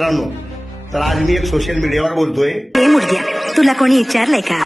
मित्रांनो तर आज मी एक सोशल मीडियावर बोलतोय. तुला कोणी विचारलंय का?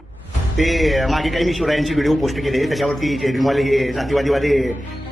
ते मागे काही मी शिवरायांचे व्हिडिओ पोस्ट केले त्याच्यावरती जे रिमवाले हे जातीवादीवाले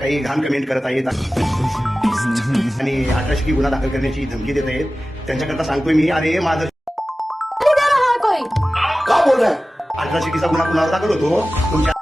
काही घाण कमेंट करत आहेत. आणि अठराशे की गुन्हा दाखल करण्याची धमकी देत आहेत. त्यांच्याकरता सांगतोय मी अरे माझं का बोल रहा है अठरा शिटीचा गुन्हा कुणावर दाखल होतो. तुमच्या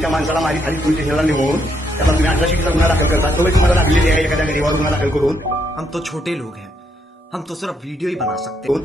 त्या माणसाला माझी खाली पोलीस स्टेशनला नेऊन त्याला तुम्ही अठरा गुन्हा दाखल करता तो तुम्हाला लागलेली आहे एखाद्या गरीबावर गुन्हा दाखल करून. हम तो छोटे लोग हैं। हम तो सिर्फ़ वीडियो ही बना सकते हैं.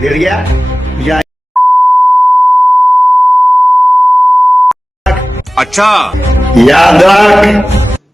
भेड़िया या अच्छा। याद रख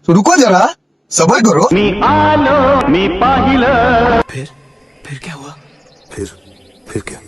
तो रुको जरा सबर करो। सहा डिसेंबरच्या पण साली फिर क्या?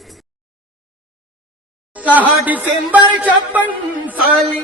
सहा और छप्पन साली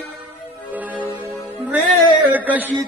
वे कशी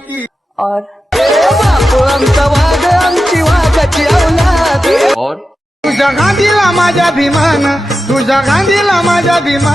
अवलाद और? तुझ्या गांधीला माझ्या भीमान तुझा गांधीला माझ्या भीमान